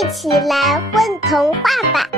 一起来混童话吧！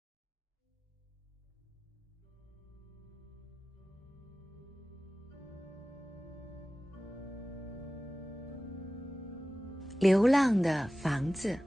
流浪的房子，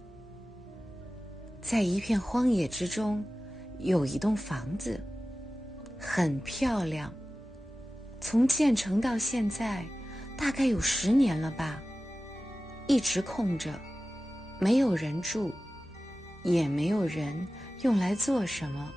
在一片荒野之中，有一栋房子，很漂亮。从建成到现在，大概有十年了吧，一直空着，没有人住，也没有人用来做什么。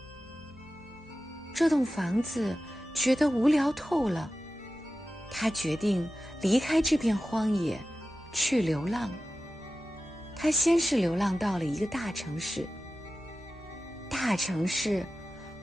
这栋房子觉得无聊透了，他决定离开这片荒野，去流浪。他先是流浪到了一个大城市，大城市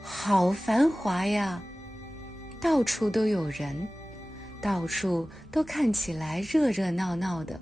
好繁华呀。到处都有人，到处都看起来热热闹闹的。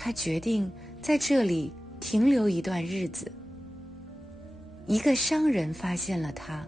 他决定在这里停留一段日子。一个商人发现了他，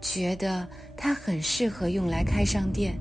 觉得他很适合用来开商店，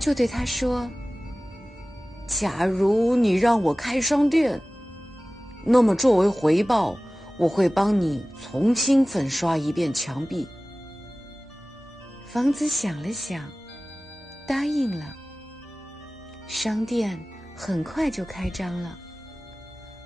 就对他说：“假如你让我开商店，那么作为回报，我会帮你重新粉刷一遍墙壁。”房子想了想，答应了。商店很快就开张了，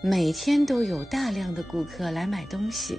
每天都有大量的顾客来买东西，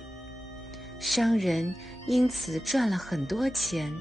商人因此赚了很多钱，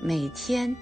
每天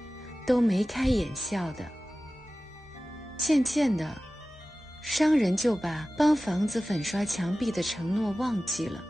都眉开眼笑的。渐渐的，商人就把帮房子粉刷墙壁的承诺忘记了。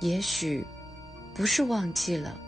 也许不是忘记了。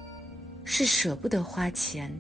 是舍不得花钱，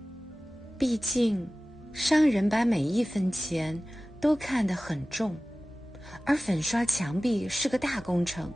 毕竟商人把每一分钱都看得很重，而粉刷墙壁是个大工程，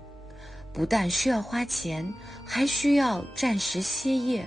不但需要花钱，还需要暂时歇业，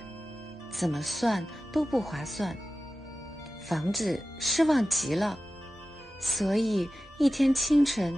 怎么算都不划算。房子失望极了，所以一天清晨，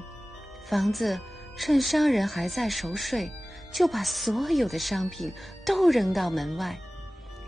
房子趁商人还在熟睡，就把所有的商品都扔到门外。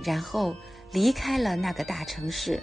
然后离开了那个大城市，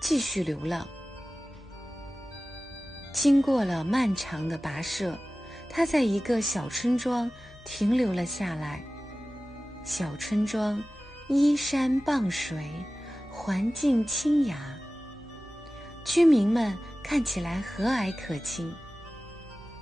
继续流浪。经过了漫长的跋涉，他在一个小村庄停留了下来。小村庄依山傍水，环境清雅，居民们看起来和蔼可亲。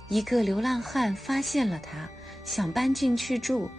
一个流浪汉发现了他，想搬进去住，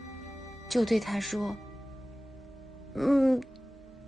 就对他说。嗯，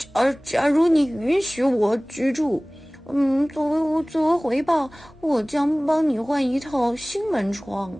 假假如你允许我居住，嗯，作为我作为回报，我将帮你换一套新门窗。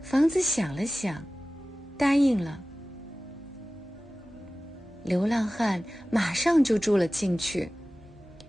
房子想了想，答应了。流浪汉马上就住了进去，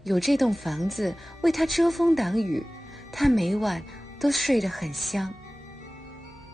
有这栋房子为他遮风挡雨，他每晚都睡得很香。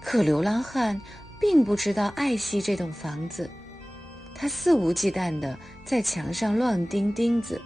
可流浪汉并不知道爱惜这栋房子。他肆无忌惮地在墙上乱钉钉子，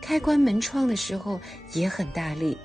开关门窗的时候也很大力，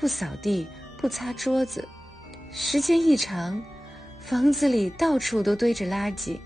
不扫地，不擦桌子。时间一长，房子里到处都堆着垃圾。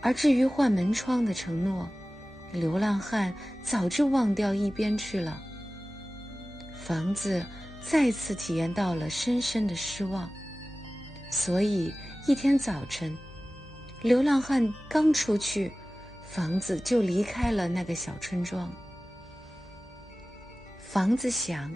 而至于换门窗的承诺，流浪汉早就忘掉一边去了。房子再次体验到了深深的失望，所以一天早晨。流浪汉刚出去，房子就离开了那个小村庄。房子想，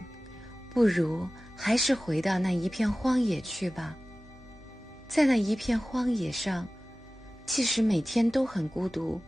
不如还是回到那一片荒野去吧。在那一片荒野上，即使每天都很孤独，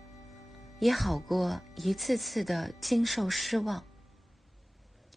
也好过一次次的经受失望。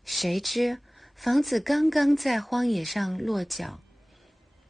谁知，房子刚刚在荒野上落脚，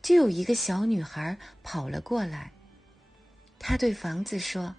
就有一个小女孩跑了过来。他对房子说：“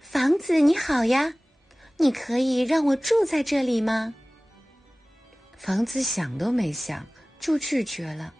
房子你好呀，你可以让我住在这里吗？”房子想都没想就拒绝了。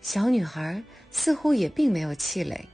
小女孩似乎也并没有气馁，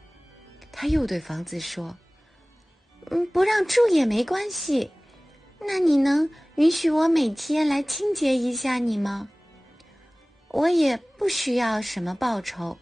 她又对房子说：“嗯，不让住也没关系，那你能允许我每天来清洁一下你吗？我也不需要什么报酬。”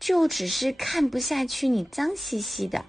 就只是看不下去你脏兮兮的。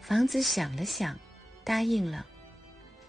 房子想了想，答应了。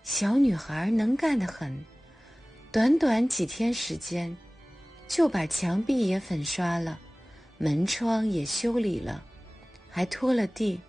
小女孩能干得很，短短几天时间，就把墙壁也粉刷了，门窗也修理了，还拖了地，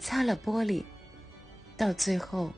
擦了玻璃。到最后，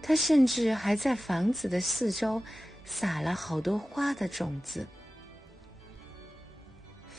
她甚至还在房子的四周撒了好多花的种子。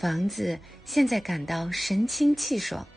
房子现在感到神清气爽，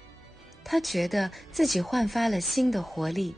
他觉得自己焕发了新的活力。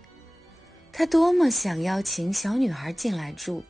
他多么想邀请小女孩进来住，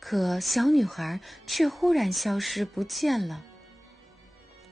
可小女孩却忽然消失不见了。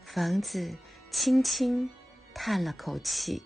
房子轻轻叹了口气。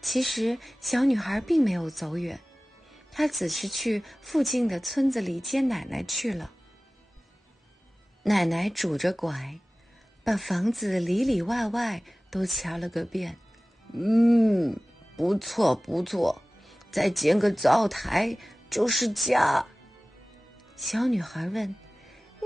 其实小女孩并没有走远，她只是去附近的村子里接奶奶去了。奶奶拄着拐。把房子里里外外都瞧了个遍，嗯，不错不错，再建个灶台就是家。小女孩问：“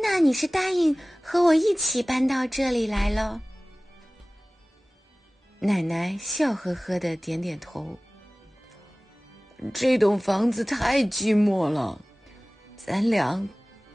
那你是答应和我一起搬到这里来了？”奶奶笑呵呵的点点头。这栋房子太寂寞了，咱俩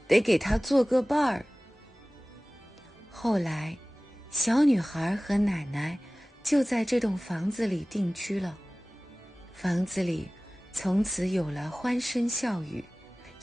得给他做个伴儿。后来，小女孩和奶奶就在这栋房子里定居了。房子里从此有了欢声笑语，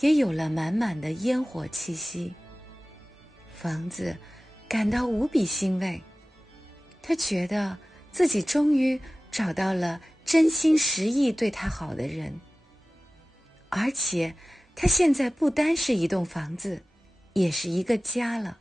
也有了满满的烟火气息。房子感到无比欣慰，他觉得自己终于找到了真心实意对他好的人，而且他现在不单是一栋房子，也是一个家了。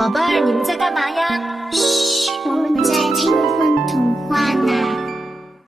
宝贝儿，你们在干嘛呀？嘘，我们在听风童话呢。